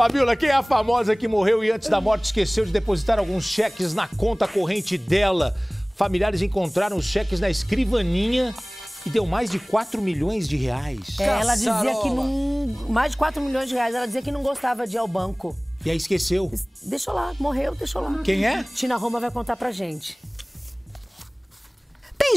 Fabiola, quem é a famosa que morreu e antes da morte esqueceu de depositar alguns cheques na conta corrente dela? Familiares encontraram os cheques na escrivaninha e deu mais de 4 milhões de reais. É, ela dizia que não. Mais de 4 milhões de reais. Ela dizia que não gostava de ir ao banco. E aí esqueceu. Deixou lá, morreu, deixou lá. Quem é? Tina Roma vai contar pra gente.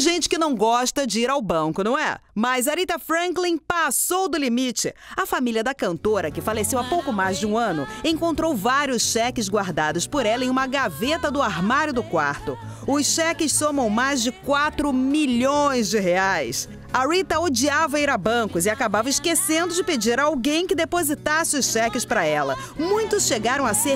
Gente que não gosta de ir ao banco, não é? Mas Aretha Franklin passou do limite. A família da cantora, que faleceu há pouco mais de um ano, encontrou vários cheques guardados por ela em uma gaveta do armário do quarto. Os cheques somam mais de 4 milhões de reais. A Rita odiava ir a bancos e acabava esquecendo de pedir a alguém que depositasse os cheques para ela. Muitos chegaram a ser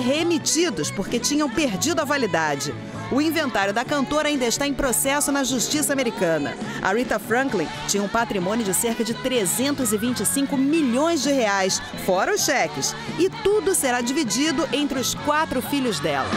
remitidos porque tinham perdido a validade. O inventário da cantora ainda está em processo na justiça americana. A Rita Franklin tinha um patrimônio de cerca de 325 milhões de reais, fora os cheques. E tudo será dividido entre os quatro filhos dela.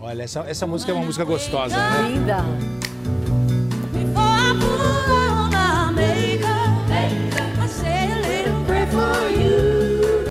Olha, essa, essa música é uma música gostosa, né? Linda.